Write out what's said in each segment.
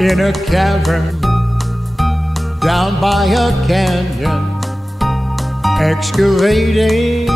in a cavern down by a canyon, excavating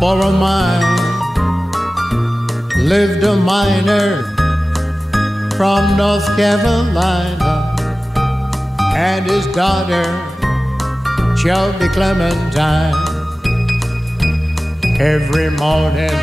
for a mine. Lived a miner from North Carolina and his daughter, Shelby Clementine. Every morning,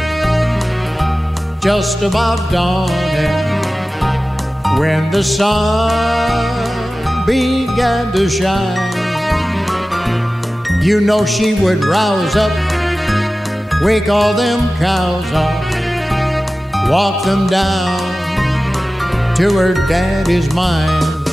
just about dawning, when the sun began to shine, you know she would rouse up, wake all them cows up, walk them down to her daddy's mine.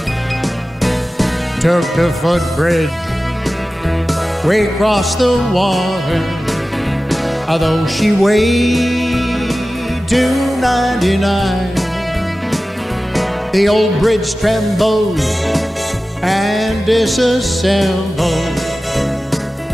Took the footbridge way across the water, although she weighed 299. The old bridge trembled and disassembled,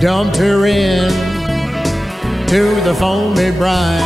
dumped her in to the foamy brine.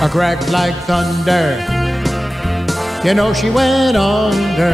A crack like thunder, you know she went under,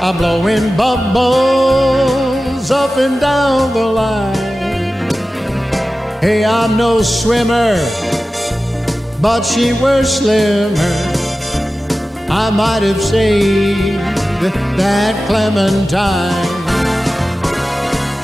a blowing bubbles up and down the line. Hey, I'm no swimmer, but she were slimmer. I might have saved that Clementine.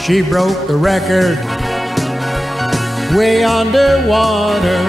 She broke the record way underwater.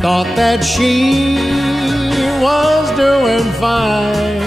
Thought that she was doing fine.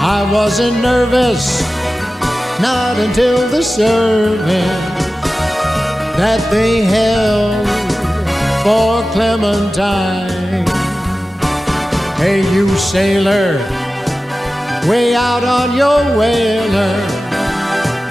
I wasn't nervous, not until the serving that they held for Clementine. Hey, you sailor, way out on your whaler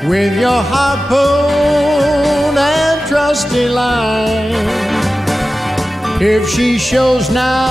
with your harpoon and trusty line. If she shows now,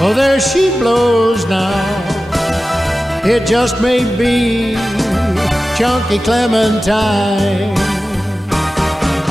oh, there she blows now. It just may be Chunky Clementine.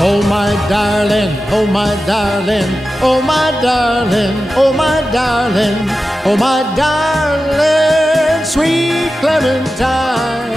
Oh, my darling, oh, my darling, oh, my darling, oh, my darling, oh, my darling, sweet Clementine.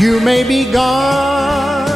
You may be gone,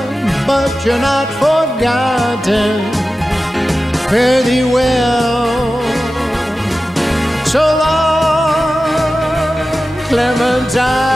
but you're not forgotten. Fare thee well. So long, Clementine.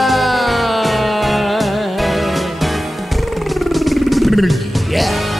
Yeah.